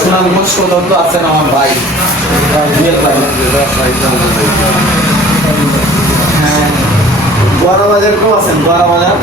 সুনামগঞ্জ সদন্ত আছেন আমার ভাই বিয়ের ভাই হ্যাঁ গোয়ারাবাজারেরও আছেন গোয়ারাবাজার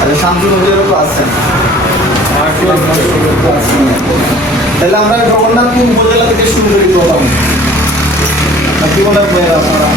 আরে শান্তিনগরেরও তো আছেন তাহলে আমরা জগন্নাথপুর উপজেলা থেকে শুরু করি প্রথম কি মনে হয় আপনারা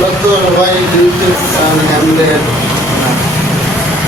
Not why do you think um, Hamlet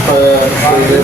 uh, for the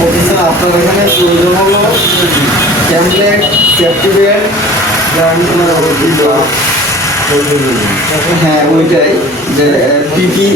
বলতেছেন আপনার এখানে প্রয়োজন হলো ট্যাবলেট বেড হ্যাঁ ওইটাই। যে পিপিই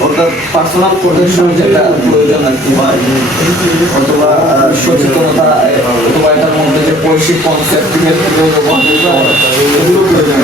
অর্থাৎ পার্সোনাল প্রোটেকশন যেটা প্রয়োজন আর কি হয় অথবা আহ, সচেতনতা অথবা এটার মধ্যে যে বৈশ্বিক কনসেপ্ট এগুলো প্রয়োজন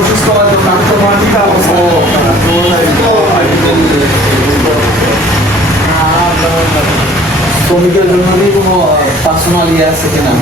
অসুস্থ হয় শ্রমিকের জন্য কি কোনো পার্সোনাল ইয়ে আছে কিনা?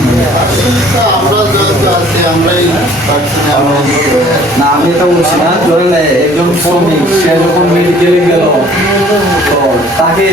না, আমি এটা বলছি না। ধরেন একজন শ্রমিক, সে যখন মেডিকেলে গেল, তো তাকে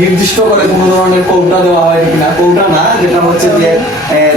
নির্দিষ্ট করে কোনো ধরনের কৌটা দেওয়া হয় কিনা? কৌটা না, যেটা হচ্ছে যে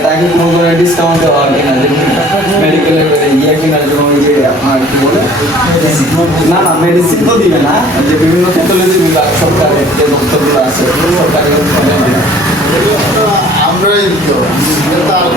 তাকে কোনো ধরনের ডিসকাউন্ট দেওয়া হয় কিনা মেডিকেলে ইয়ে কেনার জন্য যে আপনার কি বলে? না না মেডিসিন তো দিবে না। যে বিভিন্ন প্যাথোলজি বিভাগ, সরকারের যে দপ্তরগুলো আছে সরকারের আমরাই তো তার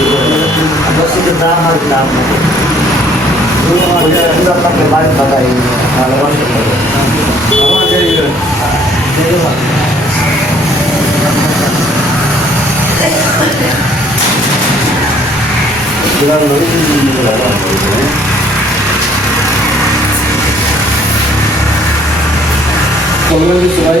বলবেন কিছু ভাই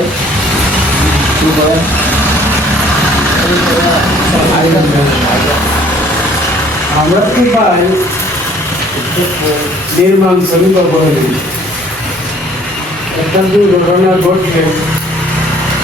শুরু করেন আমরা কি পাই নির্মাণ শ্রমিক অপরাধী একটা দুর্ঘটনা ঘটলে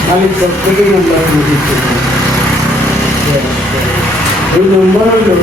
মালিক প্রত্যেকেই আমরা নোটিশ করি দুই নম্বর হলো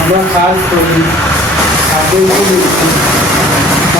আমরা কাজ করি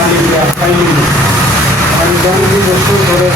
হাতে করি মালিকরা পাইনি আমি দশ বছর ধরে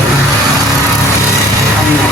আমরা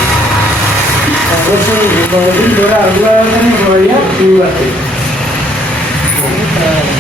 অবশ্যই কয়েকদিন ধরে আগ্রহী করাইয়া কিউরাতে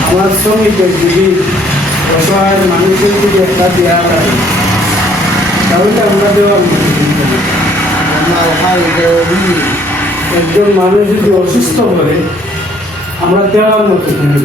আমার শ্রমিকের যদি অসহায় মানুষের যদি একটা দেওয়া হয় তাহলে আমরা কিন্তু একজন মানুষ যদি অসুস্থ করে আমরা দেওয়ার মতো কোনো।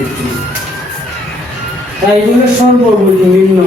তাই বলে সর্বনিম্ন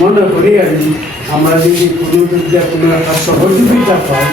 মনে করি আমি। আমরা যদি কোনো বিদ্যা কোনো একটা সহযোগিতা পাই,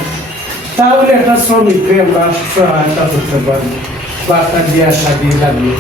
তাহলে একটা শ্রমিককে আমরা সহায়তা করতে পারি। বা একটা দেওয়া সাজিয়ে লাগবে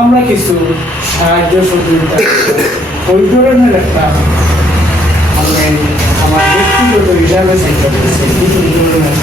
আমরা কিছু সাহায্য সহযোগিতা ওই ধরনের একটা আমি আমার ব্যক্তিগত হিসাবে চেষ্টা করছি। কিন্তু ধরনের